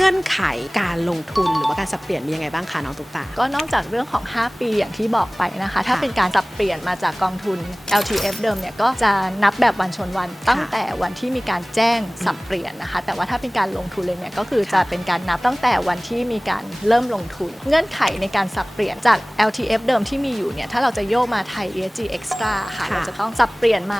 งื่อนไขการลงทุนหรือว่าการสับเปลี่ยนมียังไงบ้างคะน้องตุ๊กตา ก็นอกจากเรื่องของ 5 ปีอย่างที่บอกไปนะคะ ถ้าเป็นการสับเปลี่ยนมาจากกองทุน LTF เดิมเนี่ยก็จะนับแบบวันชนวันตั้งแต่วันที่มีการแจ้งสับเปลี่ยนนะคะ แต่ว่าถ้าเป็นการลงทุนเลยเนี่ยก็คือจะเป็นการนับตั้งแต่วันที่มีการเริ่มลงทุน เงื่อนไขในการสับเปลี่ยนจาก LTF เดิมที่มีอยู่เนี่ยถ้าเราจะโยกมาไทย ESG Extra ค่ะค่ะเราจะต้องสับเปลี่ยนมา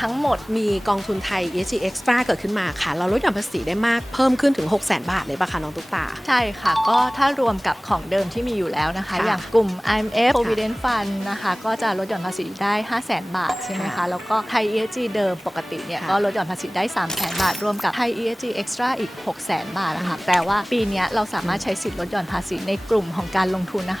ทั้งหมดมีกองทุนไทย ESG Extra เกิดขึ้นมาค่ะ เราลดหย่อนภาษีได้มากเพิ่มขึ้นถึง 6 0 0 0 0 0 บาทเลยปะคะน้องตุ๊กตา ใช่ค่ะ ก็ถ้ารวมกับของเดิมที่มีอยู่แล้วนะคะค่ะอย่างกลุ่ม IMF Provident Fund นะคะ ก็จะลดหย่อนภาษีได้ 5 0 0 0 0 0บาทใช่ไหมคะค่ะแล้วก็ไทย ESG เดิมปกติเนี่ยค่ะก็ลดหย่อนภาษีได้ 3 0 0 0 0 0บาท รวมกับไทย ESG Extra อีก 6 0 0 0 0 0บาทนะคะแปลว่าปีเนี้ยเราสามารถใช้สิทธิ์ลดหย่อนภาษีในกลุ่มของการลงทุนนะ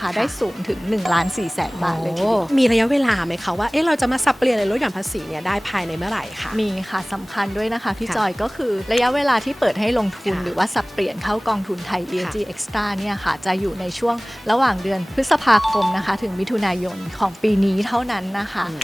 คะ ได้สูงถึง1ล้าน4แสนบาทเลยทีเดียวโอ้มีระยะเวลาไหมคะว่าเอ๊ะเราจะมาสับเปลี่ยนหรือลดหย่อนภาษีเนี่ยได้ภายในเมื่อไหร่คะมีค่ะสำคัญด้วยนะคะพี่ค่ะจอยก็คือระยะเวลาที่เปิดให้ลงทุนค่ะหรือว่าสับเปลี่ยนเข้ากองทุนไทย ESG ค่ะ Extra เนี่ยค่ะจะอยู่ในช่วงระหว่างเดือนพฤษภาคมนะคะ ถึงมิถุนายนของปีนี้เท่านั้นนะคะอืม